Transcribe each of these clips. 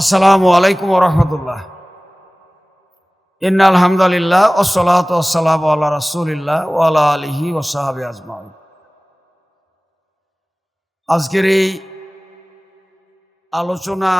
আসসালামু আলাইকুম রহমতুল্লাহ। ইন্না আলহামদুলিল্লাহ ওসলাত ওসালাম আল্লাহ রাসুলিল্লাহ ওয়ালা আলিহি ওসাহাবি আজমাই আজকের এই আলোচনা,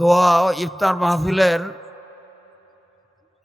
দোয়া ও ইফতার মাহফিলের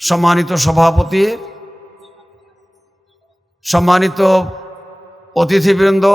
সম্মানিত সভাপতি, সম্মানিত অতিথিবৃন্দ,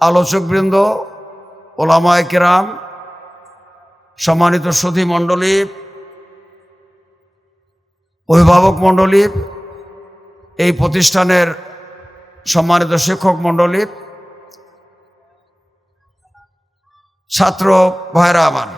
আলোচকবৃন্দ, ওলামায় কেরাম সম্মানিত সুধী মণ্ডলী, অভিভাবক মণ্ডলী, এই প্রতিষ্ঠানের সম্মানিত শিক্ষক মণ্ডলী, ছাত্র ভাইরা আমার।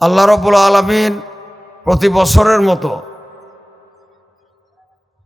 আল্লাহ রব্বুল আলমিন প্রতি বছরের মতো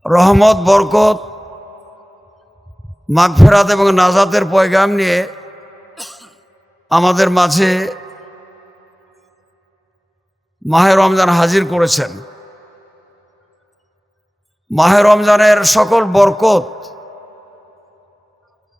রহমত, বরকত, মাগফেরাত এবং নাজাতের পয়গাম নিয়ে আমাদের মাঝে মাহে রমজান হাজির করেছেন। মাহে রমজানের সকল বরকত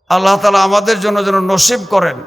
আল্লাহ তালা আমাদের জন্য যেন নসিব করেন।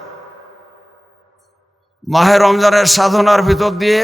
মাহে রমজানের সাধনার ভিতর দিয়ে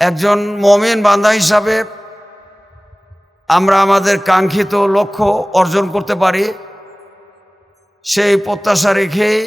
একজন মমিন বান্ধা হিসাবে আমরা আমাদের কাঙ্ক্ষিত লক্ষ্য অর্জন করতে পারি। সেই প্রত্যাশা রেখেই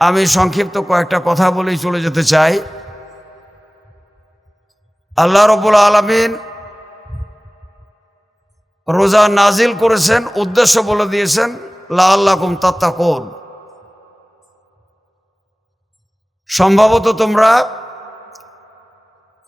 আমি সংক্ষিপ্ত কয়েকটা কথা বলেই চলে যেতে চাই। আল্লাহ রবুল আলমিন রোজা নাজিল করেছেন, উদ্দেশ্য বলে দিয়েছেন লা আল্লাকুম তাত্তাকুন। সম্ভবত তোমরা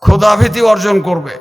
ক্ষুধাভীতি অর্জন করবে।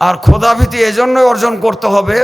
আর ক্ষুধাভীতি এজন্যই অর্জন করতে হবে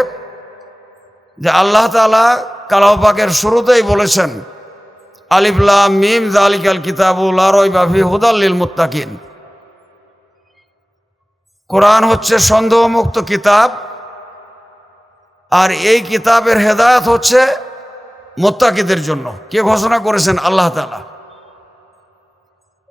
যে আল্লাহ তালা কালাপাকের শুরুতেই বলেছেন আলিফুল্লাহ মিম জালিকাল কিতাবুল আরই বাফি হুদাল্লিল মুত্তাকিন। কোরআন হচ্ছে সন্দেহমুক্ত কিতাব, আর এই কিতাবের হেদায়ত হচ্ছে মোত্তাকিদের জন্য। কে ঘোষণা করেছেন? আল্লাহ তালা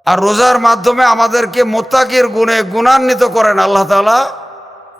আর রোজার মাধ্যমে আমাদেরকে মোত্তাকির গুণে গুণান্বিত করেন আল্লাহ তালা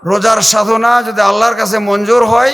রোজার সাধনা যদি আল্লাহর কাছে মঞ্জুর হয়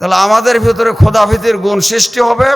তাহলে আমাদের ভিতরে খোদাভীতির গুণ সৃষ্টি হবে।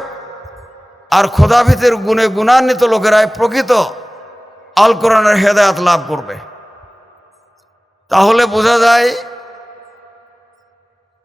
আর খোদাভীতির গুণে গুণান্বিত লোকেরাই প্রকৃত আল কোরআনের হেদায়াত লাভ করবে। তাহলে বোঝা যায়,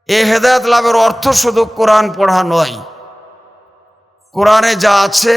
এ হেদায়াত লাভের অর্থ শুধু কোরআন পড়া নয়। কোরআনে যা আছে,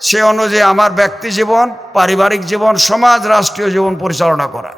সে অনুযায়ী আমার ব্যক্তি জীবন, পারিবারিক জীবন, সমাজ, রাষ্ট্রীয় জীবন পরিচালনা করা।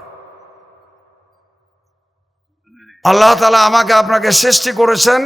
আল্লাহ তালা আমাকে আপনাকে সৃষ্টি করেছেন,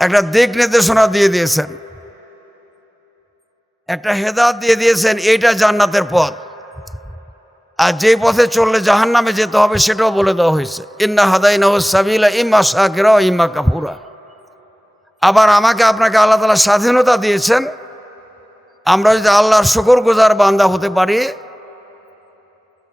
একটা দিক নির্দেশনা দিয়ে দিয়েছেন। একটা হেদাত দিয়ে দিয়েছেন, এইটা জান্নাতের পথ। আর যে পথে চললে জাহান নামে যেতে হবে, সেটাও বলে দেওয়া হয়েছে। ইন্না হাদাইনা সাবিলা ইম্মা শাকিরা ইম্মা কাপুরা আবার আমাকে আপনাকে আল্লাহ তালা স্বাধীনতা দিয়েছেন, আমরা যদি আল্লাহর শকর গোজার বান্দা হতে পারি,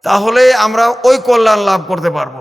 তাহলে আমরা ওই কল্যাণ লাভ করতে পারব।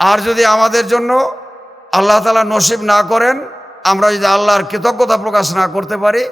আর যদি আমাদের জন্য আল্লাহ তালা নসিব না করেন, আমরা যদি আল্লাহর কৃতজ্ঞতা প্রকাশ না করতে পারি,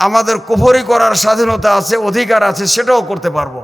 আমাদের কুফরি করার স্বাধীনতা আছে, অধিকার আছে, সেটাও করতে পারব।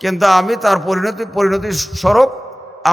কিন্তু আমি তার পরিণতি পরিণতি স্বরূপ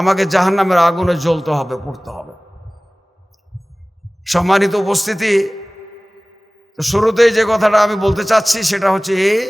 আমাকে জাহান্নামের আগুনে জ্বলতে হবে, পড়তে হবে। সম্মানিত উপস্থিতি, শুরুতেই যে কথাটা আমি বলতে চাচ্ছি, সেটা হচ্ছে এই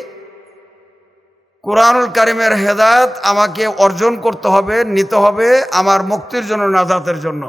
কোরআনুল কারিমের হেদায়ত আমাকে অর্জন করতে হবে, নিতে হবে আমার মুক্তির জন্য, নাজাতের জন্য।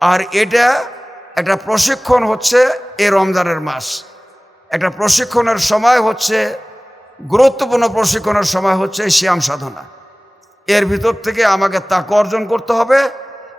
আর এটা একটা প্রশিক্ষণ হচ্ছে এ রমজানের মাস। একটা প্রশিক্ষণের সময় হচ্ছে, গুরুত্বপূর্ণ প্রশিক্ষণের সময় হচ্ছে শ্যাম সাধনা। এর ভিতর থেকে আমাকে তাকে অর্জন করতে হবে।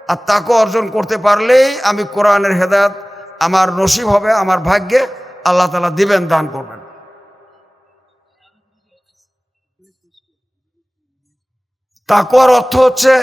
আর তাকে অর্জন করতে পারলেই আমি কোরআনের হেদায়ত আমার নসিব হবে, আমার ভাগ্যে আল্লাহ তালা দিবেন, দান করবেন। তাকুয়ার অর্থ হচ্ছে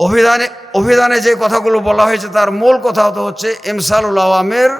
অভিধানে অভিধানে যে কথাগুলো বলা হয়েছে তার মূল কথা তো হচ্ছে ইমসালুল আওয়ামের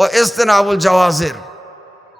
ও এস্তেন আবুল জওয়াজের।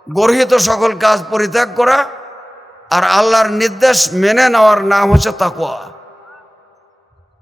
গর্হিত সকল কাজ পরিত্যাগ করা আর আল্লাহর নির্দেশ মেনে নেওয়ার নাম হচ্ছে তাকুয়া।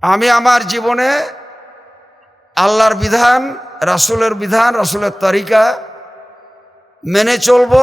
আমি আমার জীবনে আল্লাহর বিধান, রাসুলের বিধান, রাসুলের তরিকা মেনে চলবো।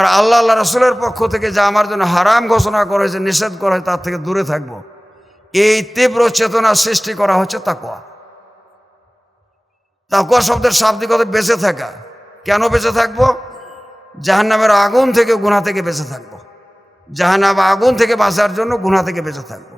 আর আল্লাহ আল্লাহ রসুলের পক্ষ থেকে যা আমার জন্য হারাম ঘোষণা করা হয়েছে, নিষেধ করা হয়েছে, তার থেকে দূরে থাকব। এই তীব্র চেতনা সৃষ্টি করা হচ্ছে তাকুয়া তাকুয়া শব্দের শাব্দিক অর্থ বেঁচে থাকা। কেন বেঁচে থাকব? জাহান্নামের আগুন থেকে গুণা থেকে বেঁচে থাকব। জাহান্নাম আগুন থেকে বাঁচার জন্য গুণা থেকে বেঁচে থাকব।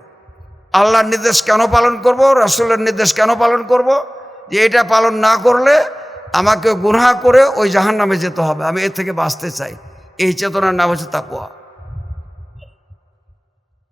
আল্লাহর নির্দেশ কেন পালন করব? রাসূলের নির্দেশ কেন পালন করব? যে এটা পালন না করলে আমাকে গুনাহ করে ওই জাহান্নামে যেতে হবে। আমি এর থেকে বাঁচতে চাই। এই চেতনার নাম হচ্ছে তাকুয়া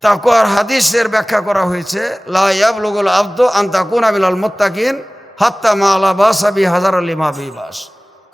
তাকুয়ার হাদিসের ব্যাখ্যা করা হয়েছে লাইয়াবলুগুল আব্দ আন্তাকুন আবিলাল মোত্তাকিন হাত্তা মা আলা বাস আবি হাজার আলী মাবি বাস।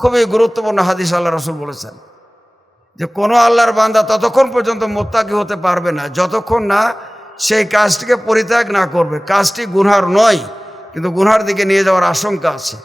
খুবই গুরুত্বপূর্ণ হাদিস আল্লাহ রসুল বলেছেন যে কোনো আল্লাহর বান্দা ততক্ষণ পর্যন্ত মোত্তাকি হতে পারবে না, যতক্ষণ না সেই কাজটিকে পরিত্যাগ না করবে। কাজটি গুনহার নয়, কিন্তু গুনহার দিকে নিয়ে যাওয়ার আশঙ্কা আছে।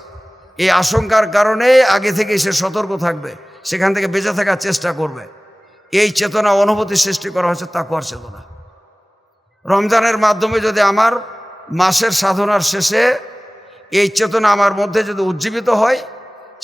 এই আশঙ্কার কারণে আগে থেকে সে সতর্ক থাকবে। সেখান থেকে বেঁচে থাকার চেষ্টা করবে। এই চেতনা অনুভূতি সৃষ্টি করা হচ্ছে তাকুয়ার চেতনা। রমজানের মাধ্যমে যদি আমার মাসের সাধনার শেষে এই চেতনা আমার মধ্যে যদি উজ্জীবিত হয়,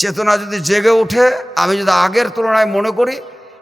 চেতনা যদি জেগে ওঠে, আমি যদি আগের তুলনায় মনে করি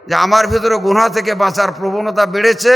যে আমার ভিতরে গুণা থেকে বাঁচার প্রবণতা বেড়েছে,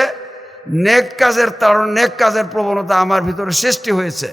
নেক কাজের তাড়ন নেক কাজের প্রবণতা আমার ভিতরে সৃষ্টি হয়েছে।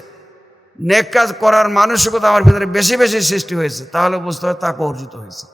নেক কাজ করার মানসিকতা আমার ভিতরে বেশি বেশি সৃষ্টি হয়েছে, তাহলে বুঝতে হবে তাকে অর্জিত হয়েছে।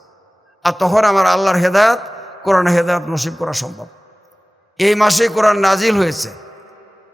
আর তখন আমার আল্লাহর হেদায়াত, কোরআন হেদায়াত নসিব করা সম্ভব। এই মাসেই কোরআন নাজিল হয়েছে।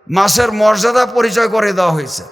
মাসের মর্যাদা পরিচয় করে দেওয়া হয়েছে।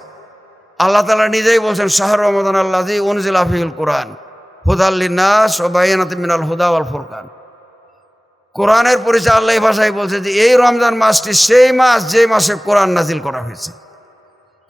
আল্লাহ তালা নিজেই বলছেন, শাহর রহমদান আল্লাহি উনজিল আফিউল কোরআন হুদাল্লিনাস ও বাইনাত মিনাল হুদা আল ফুরকান। কোরআনের পরিচয় আল্লাহ ভাষায় বলছে যে, এই রমজান মাসটি সেই মাস যে মাসে কোরআন নাজিল করা হয়েছে।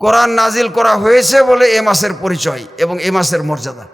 কোরআন নাজিল করা হয়েছে বলে এ মাসের পরিচয় এবং এ মাসের মর্যাদা।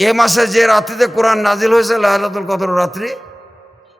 এ মাসে যে রাত্রিতে কোরআন নাজিল হয়েছে লাহলাতুল কদর রাত্রি,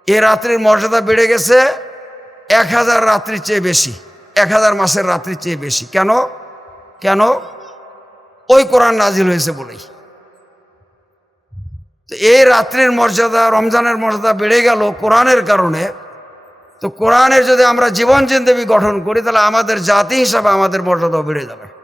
এ রাত্রির মর্যাদা বেড়ে গেছে এক হাজার রাত্রির চেয়ে বেশি, এক হাজার মাসের রাত্রির চেয়ে বেশি। কেন? কেন? ওই কোরআন নাজিল হয়েছে বলেই। এই রাত্রির মর্যাদা, রমজানের মর্যাদা বেড়ে গেল কোরআনের কারণে। তো কোরআনের যদি আমরা জীবন জিন্দেবী গঠন করি, তাহলে আমাদের জাতি হিসাবে আমাদের মর্যাদাও বেড়ে যাবে।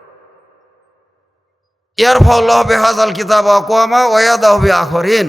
ইয়ার ফল্লাহ বেহাজ আল কিতাব আকোয়ামা ওয়াদা হবে আখরিন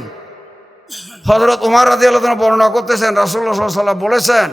হজরত উমার রাজি আল্লাহ বর্ণনা করতেছেন রাসুল্লাহ সাল্লাম বলেছেন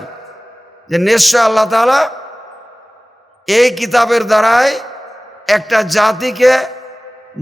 যে নিশ্চয় আল্লাহ তালা এই কিতাবের দ্বারাই একটা জাতিকে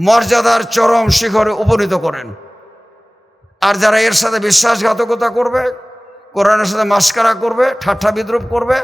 মর্যাদার চরম শিখরে উপনীত করেন। আর যারা এর সাথে বিশ্বাসঘাতকতা করবে, কোরআনের সাথে মাস্কারা করবে, ঠাট্টা বিদ্রুপ করবে,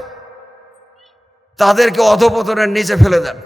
তাদেরকে অধপতনের নিচে ফেলে দেন।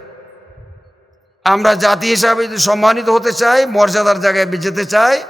আমরা জাতি হিসাবে যদি সম্মানিত হতে চাই, মর্যাদার জায়গায় যেতে চাই,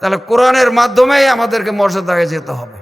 তাহলে কোরআনের মাধ্যমেই আমাদেরকে মর্যাদায় যেতে হবে।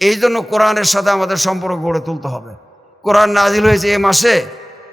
এই জন্য কোরআনের সাথে আমাদের সম্পর্ক গড়ে তুলতে হবে। কোরআন নাজিল হয়েছে এ মাসে।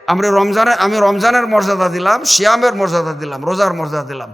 আমরা রমজানের আমি রমজানের মর্যাদা দিলাম, শিয়ামের মর্যাদা দিলাম, রোজার মর্যাদা দিলাম।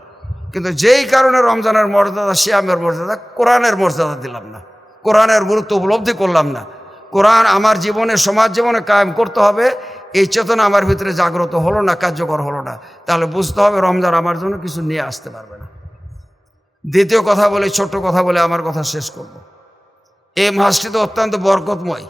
কিন্তু যেই কারণে রমজানের মর্যাদা, শিয়ামের মর্যাদা, কোরআনের মর্যাদা দিলাম না। কোরআনের গুরুত্ব উপলব্ধি করলাম না। কোরআন আমার জীবনে, সমাজ জীবনে কায়েম করতে হবে। এই চেতনা আমার ভিতরে জাগ্রত হলো না, কার্যকর হলো না। তাহলে বুঝতে হবে রমজান আমার জন্য কিছু নিয়ে আসতে পারবে না। দ্বিতীয় কথা বলে, ছোট্ট কথা বলে আমার কথা শেষ করব। এই মাসটি তো অত্যন্ত বরকতময়।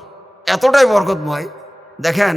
এতটাই বরকতময়, দেখেন,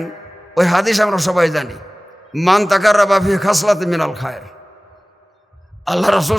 ওই হাদিস আমরা সবাই জানি, মান তাকাররা বাফি খাসলাতে মিনাল খায়ের। আল্লাহ রসুল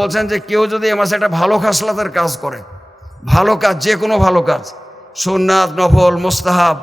বলছেন যে, কেউ যদি এ মাসে একটা ভালো খাসলাতের কাজ করে, ভালো কাজ যে কোনো ভালো কাজ সোননাথ নফল, মোস্তাহাব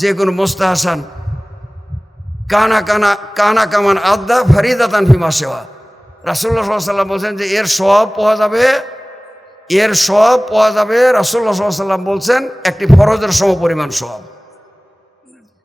যে কোনো মোস্তাহাসান কানা কানা কানা কামান আদা ফারিদাতান ফিমা সেওয়া রাসুল্লাহ সাল্লাম বলছেন যে এর সব পাওয়া যাবে, এর সব পাওয়া যাবে রাসুল্লাহ সাল্লাম বলছেন একটি ফরজের সম পরিমাণ সব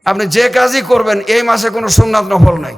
আপনি যে কাজই করবেন, এই মাসে কোনো সোমনাথ নফল নাই।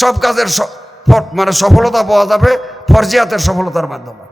সব কাজের মানে সফলতা পাওয়া যাবে ফরজিয়াতের সফলতার মাধ্যমে।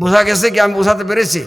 বোঝা গেছে কি? আমি বোঝাতে পেরেছি।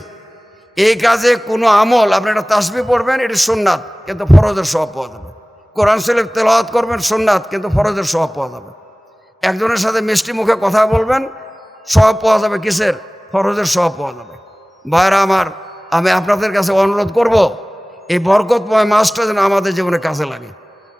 এই কাজে কোনো আমল, আপনি একটা তাসবি পড়বেন, এটি সোননাথ কিন্তু ফরজের সব পাওয়া যাবে। কোরআন শরীফ তেলাওয়াত করবেন সোননাথ কিন্তু ফরজের সব পাওয়া যাবে। একজনের সাথে মিষ্টি মুখে কথা বলবেন সব পাওয়া যাবে কিসের? ফরজের সব পাওয়া যাবে। ভাইরা আমার, আমি আপনাদের কাছে অনুরোধ করব, এই বরকতময় মাসটা যেন আমাদের জীবনে কাজে লাগে।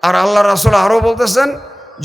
আর আল্লাহ রাসুল আরও বলতেছেন,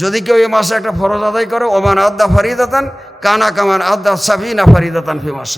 যদি কেউ এই মাসে একটা ফরজ আদায় করে, ওমান আদা ফারিদাতান, কানা কামান আদা সাবিনা ফারিদাতান ফিমাস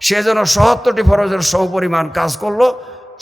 সে যেন সহত্তরটি ফরজের সমপরিমাণ কাজ করল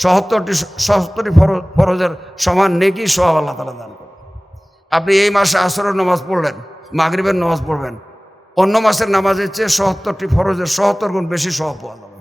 সহত্তরটি সহত্তরটি ফরজ, ফরজের সমান নেকি সব আল্লাহ তালা দান করবে আপনি এই মাসে আসরের নামাজ পড়লেন, মাগরিবের নামাজ পড়বেন, অন্য মাসের নামাজের চেয়ে সহত্তরটি ফরজের সহত্তর গুণ বেশি সহ পাওয়া যাবে।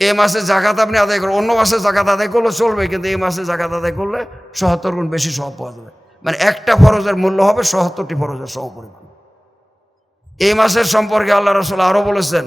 এই মাসে জাকাত আপনি আদায় করেন, অন্য মাসে জাকাত আদায় করলে চলবে, কিন্তু এই মাসে জাকাত আদায় করলে সহত্তর গুণ বেশি সহ পাওয়া যাবে। মানে একটা ফরজের মূল্য হবে সহত্তরটি ফরজের সহ পরিমাণ। এই মাসের সম্পর্কে আল্লাহ রসুল আরও বলেছেন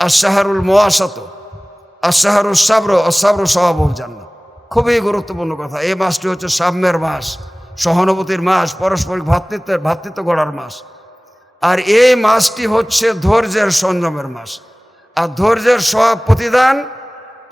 আশাহারুল মোয়াশাত আশাহারুল সাবর অসাবর সহাবুল জান্নাত। খুবই গুরুত্বপূর্ণ কথা। এই মাসটি হচ্ছে সাম্যের মাস, সহানুভূতির মাস, পারস্পরিক ভ্রাতৃত্বের ভ্রাতৃত্ব গড়ার মাস। আর এই মাসটি হচ্ছে ধৈর্যের সংযমের মাস। আর ধৈর্যের সব প্রতিদান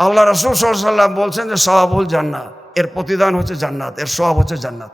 আল্লাহ রসুল সাল্লাম বলছেন যে সহাবুল জান্নাত। এর প্রতিদান হচ্ছে জান্নাত, এর সব হচ্ছে জান্নাত।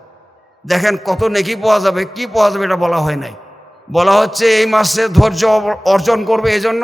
দেখেন কত নেকি পাওয়া যাবে, কি পাওয়া যাবে এটা বলা হয় নাই। বলা হচ্ছে এই মাসে ধৈর্য অর্জন করবে এই জন্য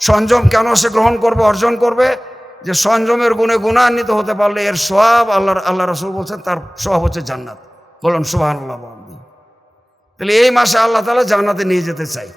সংযম কেন সে গ্রহণ করবে, অর্জন করবে? যে সংযমের গুণে গুণান্বিত হতে পারলে এর সব আল্লাহ আল্লাহ রসুল বলছেন, তার সব হচ্ছে জান্নাত। বলুন সুবাহ আল্লাহ তাহলে এই মাসে আল্লাহ তালা জান্নাতে নিয়ে যেতে চাই।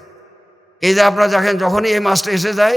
এই যে আপনারা দেখেন, যখনই এই মাসটা এসে যায়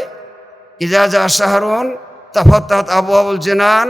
ইজা যা শাহরুন তাফাত আবু আবুল জেনান,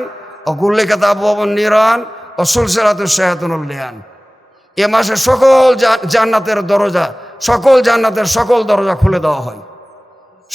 ও গুল্লিকাত আবু আবুল নিরান, ও শাহাতুল লিয়ান। এ মাসে সকল জান্নাতের দরজা, সকল জান্নাতের সকল দরজা খুলে দেওয়া হয়।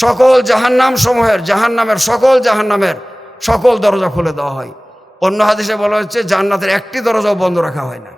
সকল জাহান্নাম সমূহের, জাহান্নামের সকল জাহান্নামের সকল দরজা খুলে দেওয়া হয়। অন্য হাদিসে বলা হচ্ছে, জান্নাতের একটি দরজাও বন্ধ রাখা হয় না।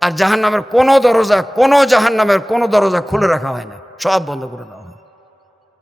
আর জাহান্নামের কোনো দরজা, কোনো জাহান্নামের কোনো দরজা খুলে রাখা হয় না। সব বন্ধ করে দেওয়া হয়।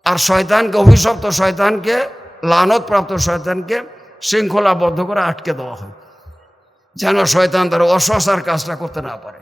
আর শয়তানকে, অভিশপ্ত শয়তানকে লানতপ্রাপ্ত শয়তানকে শৃঙ্খলাবদ্ধ করে আটকে দেওয়া হয়। যেন শয়তান তার অসসার কাজটা করতে না পারে।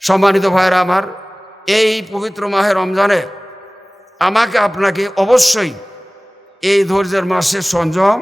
সম্মানিত ভাইরা আমার, এই পবিত্র মাহে রমজানে আমাকে আপনাকে অবশ্যই এই ধৈর্যের মাসে সংযম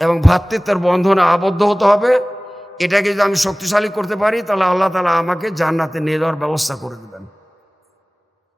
এবং ভ্রাতৃত্বের বন্ধনে আবদ্ধ হতে হবে। এটাকে যদি আমি শক্তিশালী করতে পারি, তাহলে আল্লাহ তালা আমাকে জান্নাতে নিয়ে যাওয়ার ব্যবস্থা করে দেবেন।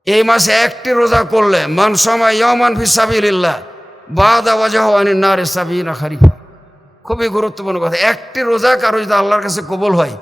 এই মাসে একটি রোজা করলে, মান সময় খুবই গুরুত্বপূর্ণ কথা। একটি রোজা কারও যদি আল্লাহর কাছে কবল হয়,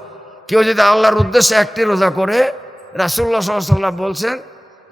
কেউ যদি আল্লাহর উদ্দেশ্যে একটি রোজা করে রাসুল্লাহ সাল্লাম বলছেন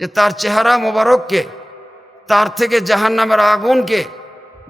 যে তার চেহারা মোবারককে, তার থেকে জাহান নামের আগুনকে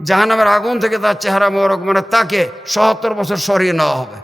জাহান নামের আগুন থেকে তার চেহারা মোবারক মানে তাকে সত্তর বছর সরিয়ে নেওয়া হবে।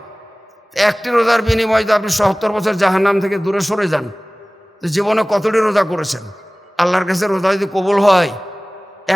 একটি রোজার বিনিময়ে যদি আপনি সত্তর বছর জাহান নাম থেকে দূরে সরে যান, তো জীবনে কতটি রোজা করেছেন? আল্লাহর কাছে রোজা যদি কবুল হয়,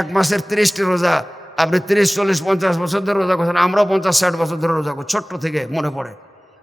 এক মাসের তিরিশটি রোজা, আপনি তিরিশ, চল্লিশ, পঞ্চাশ বছর ধরে রোজা করছেন, আমরাও পঞ্চাশ, ষাট বছর ধরে রোজা করি ছোট্ট থেকে মনে পড়ে।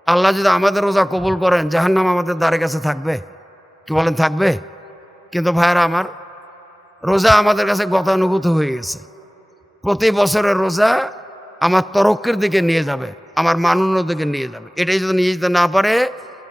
আল্লাহ যদি আমাদের রোজা কবুল করেন, জাহান্নাম আমাদের দ্বারে কাছে থাকবে? কি বলেন, থাকবে? কিন্তু ভাইয়েরা আমার, রোজা আমাদের কাছে গতানুগত হয়ে গেছে। প্রতি বছরের রোজা আমার তরক্কির দিকে নিয়ে যাবে, আমার মানন্যর দিকে নিয়ে যাবে। এটাই যদি নিয়ে যেতে না পারে,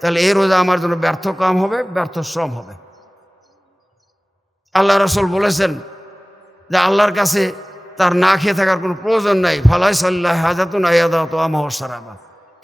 তাহলে এই রোজা আমার জন্য ব্যর্থ কাম হবে, ব্যর্থ শ্রম হবে। আল্লাহ রসুল বলেছেন যে আল্লাহর কাছে তার না খেয়ে থাকার কোনো প্রয়োজন নাই। ফালাই সাল্লাহ হাজাতুন আয়াদাত আমহসারাবা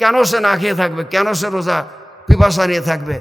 কেন সে না খেয়ে থাকবে? কেন সে রোজা পিপাসা নিয়ে থাকবে?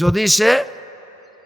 যদি সে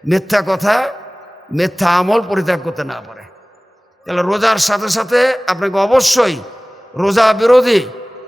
মিথ্যা কথা, মিথ্যা আমল পরিত্যাগ করতে না পারে। তাহলে রোজার সাথে সাথে আপনাকে অবশ্যই রোজা বিরোধী,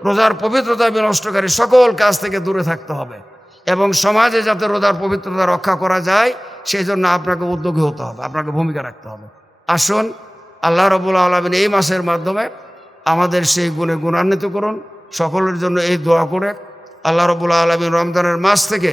রোজার পবিত্রতা বিনষ্টকারী সকল কাজ থেকে দূরে থাকতে হবে এবং সমাজে যাতে রোজার পবিত্রতা রক্ষা করা যায়, সেই জন্য আপনাকে উদ্যোগী হতে হবে, আপনাকে ভূমিকা রাখতে হবে। আসুন, আল্লাহ রবুল আলমিন এই মাসের মাধ্যমে আমাদের সেই গুণে গুণান্বিত করুন। সকলের জন্য এই দোয়া করে আল্লাহ রবুল আলমিন রমজানের মাস থেকে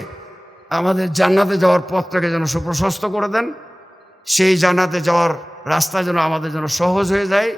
আমাদের জান্নাতে যাওয়ার পথটাকে যেন সুপ্রশস্ত করে দেন, সেই জান্নাতে যাওয়ার রাস্তা যেন আমাদের জন্য সহজ হয়ে যায়।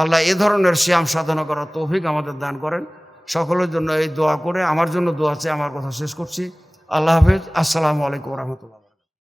আল্লাহ এ ধরনের শ্যাম সাধনা করার তৌফিক আমাদের দান করেন। সকলের জন্য এই দোয়া করে, আমার জন্য দোয়া চেয়ে আমার কথা শেষ করছি। আল্লাহ হাফেজ। আসসালামু আলাইকুম রহমতুল্লাহ।